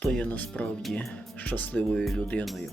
хто є насправді щасливою людиною.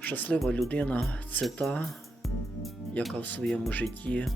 Щаслива людина це та, яка в своєму житті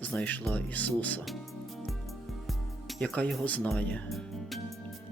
знайшла Ісуса, яка Його знає,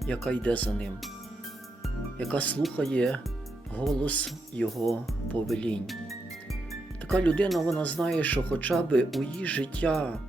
яка йде за Ним, яка слухає голос Його повелінь. Така людина вона знає, що хоча б у її життя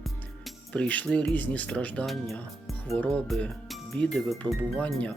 прийшли різні страждання, хвороби, біди, випробування.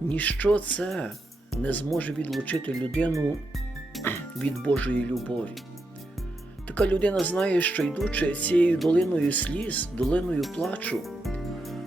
Ніщо це не зможе відлучити людину від Божої любові. Така людина знає, що йдучи цією долиною сліз, долиною плачу,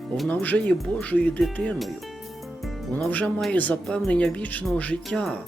вона вже є Божою дитиною, вона вже має запевнення вічного життя,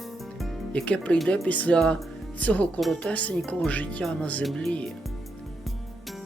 яке прийде після цього коротесенького життя на землі.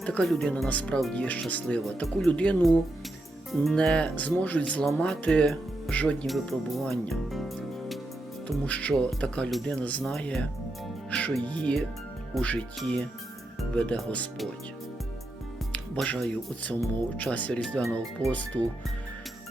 Така людина насправді є щаслива. Таку людину не зможуть зламати жодні випробування, тому що така людина знає, що її у житті веде Господь. Бажаю у цьому часі Різдвяного посту,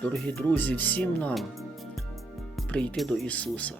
дорогі друзі, всім нам прийти до Ісуса,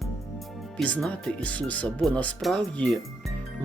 пізнати Ісуса, бо насправді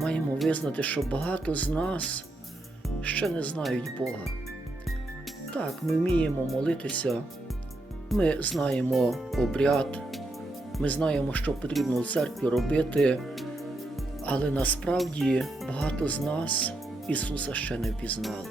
маємо визнати, що багато з нас ще не знають Бога. Так, ми вміємо молитися, ми знаємо обряд, ми знаємо, що потрібно у церкві робити, але насправді багато з нас Ісуса ще не впізнали.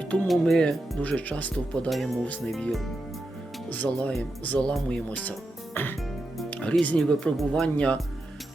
І тому ми дуже часто впадаємо в зневіру, залаєм, заламуємося. Різні випробування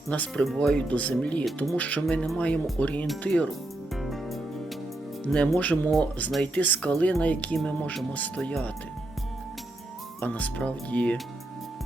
нас прибувають до землі, тому що ми не маємо орієнтиру не можемо знайти скали, на якій ми можемо стояти. А насправді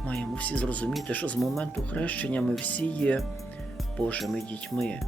маємо всі зрозуміти, що з моменту хрещення ми всі є Божими дітьми.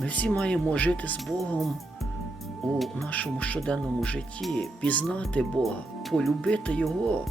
Ми всі маємо жити з Богом у нашому щоденному житті, пізнати Бога, полюбити Його.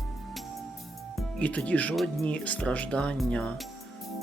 І тоді жодні страждання,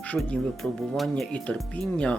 жодні випробування і терпіння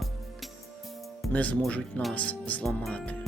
не зможуть нас зламати.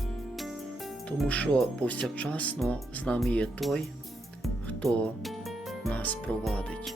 Тому що повсякчасно з нами є той, хто нас провадить,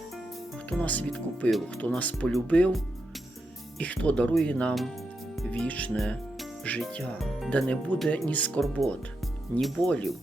хто нас відкупив, хто нас полюбив і хто дарує нам вічне життя, де не буде ні скорбот, ні болів,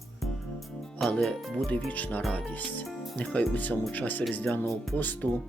але буде вічна радість. Нехай у цьому часі Різдвяного посту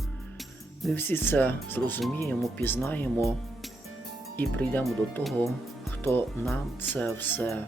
ми всі це зрозуміємо, пізнаємо і прийдемо до того, хто нам це все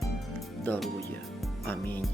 дарує. Амінь.